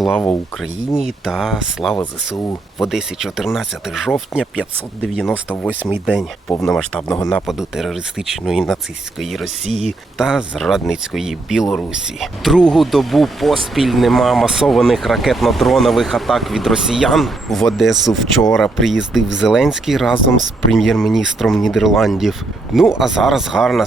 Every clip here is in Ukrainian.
Слава Україні та слава ЗСУ в Одесі 14 жовтня 598 день повномасштабного нападу терористичної нацистської Росії та зрадницької Білорусі. Другу добу поспіль нема масованих ракетно-дронових атак від росіян. В Одесу вчора приїздив Зеленський разом з прем'єр-міністром Нідерландів. Ну а зараз гарна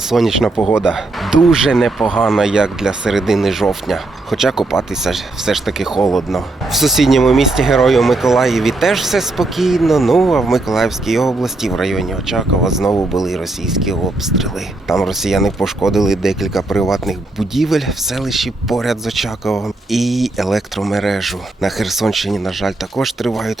сонячна погода. Дуже непогана, як для середини жовтня. Хоча купатися ж все ж таки холодно. В сусідньому місті Герою Миколаєві теж все спокійно. Ну а в Миколаївській області, в районі Очакова, знову були російські обстріли. Там росіяни пошкодили декілька приватних будівель в селищі поряд з Очаковом і електромережу. На Херсонщині, на жаль, також тривають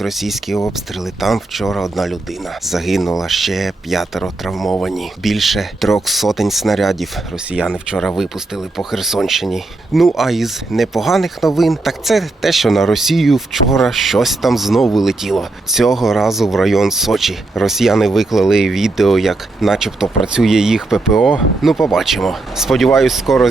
російські обстріли. Там вчора одна людина загинула, ще п'ятеро травмовані. Більше трьох сотень снарядів росіяни вчора випустили по Херсонщині. Ну а із непоганих новин, так це те, що на Росію вчора щось там знову летіло. Цього разу в район Сочі. Росіяни виклали відео, як начебто працює їх ППО. Ну, побачимо. Сподіваюсь, скоро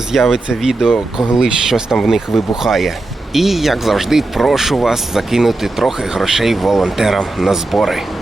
з'явиться відео, коли щось там в них вибухає. І як завжди, прошу вас закинути трохи грошей волонтерам на збори.